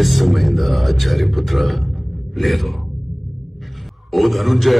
ఆలస్యమైందా ఆచార్యపుత్ర? లేదు. ఓ ధనుంజయ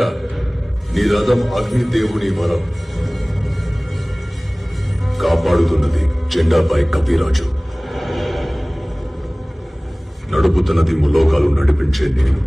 నీ రథం అగ్నిదేవుని వరం. కాపాడుతున్నది జెండాపై కపిరాజు. నడుపుతున్నది ములోకాలు నడిపించే నేను.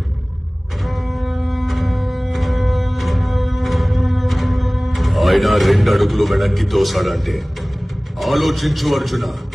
ఆయన రెండు అడుగులు వెనక్కి తోసాడంటే ఆలోచించు అర్జున.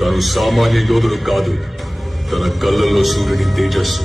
తను సామాన్య యోధుడు కాదు. తన కళ్ళల్లో సూర్యుని తేజస్సు.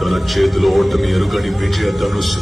తన చేతిలో ఓటమి ఎరుగని విజయ ధనుస్సు.